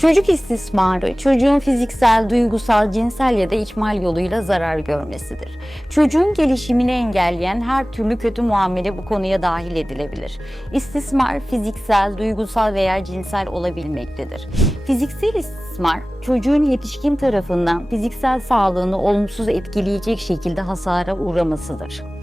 Çocuk istismarı, çocuğun fiziksel, duygusal, cinsel ya da içmal yoluyla zarar görmesidir. Çocuğun gelişimini engelleyen her türlü kötü muamele bu konuya dahil edilebilir. İstismar, fiziksel, duygusal veya cinsel olabilmektedir. Fiziksel istismar, çocuğun yetişkin tarafından fiziksel sağlığını olumsuz etkileyecek şekilde hasara uğramasıdır.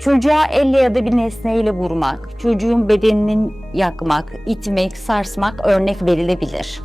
Çocuğa elle ya da bir nesneyle vurmak, çocuğun bedenini yakmak, itmek, sarsmak örnek verilebilir.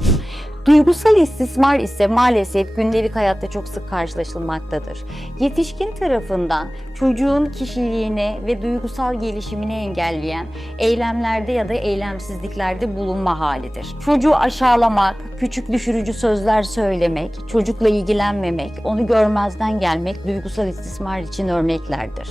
Duygusal istismar ise maalesef gündelik hayatta çok sık karşılaşılmaktadır. Yetişkin tarafından çocuğun kişiliğini ve duygusal gelişimini engelleyen eylemlerde ya da eylemsizliklerde bulunma halidir. Çocuğu aşağılamak, küçük düşürücü sözler söylemek, çocukla ilgilenmemek, onu görmezden gelmek duygusal istismar için örneklerdir.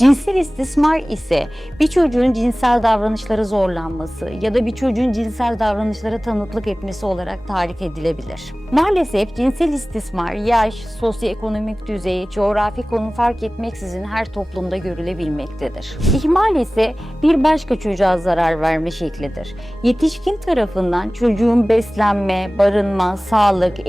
Cinsel istismar ise bir çocuğun cinsel davranışları zorlanması ya da bir çocuğun cinsel davranışlara tanıklık etmesi olarak tarif edilebilir. Maalesef cinsel istismar yaş, sosyoekonomik düzey, coğrafi konum fark etmeksizin her toplumda görülebilmektedir. İhmal ise bir başka çocuğa zarar verme şeklidir. Yetişkin tarafından çocuğun beslenme, barınma, sağlık,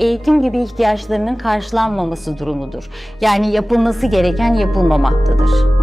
eğitim gibi ihtiyaçlarının karşılanmaması durumudur. Yani yapılması gereken yapılmamaktadır.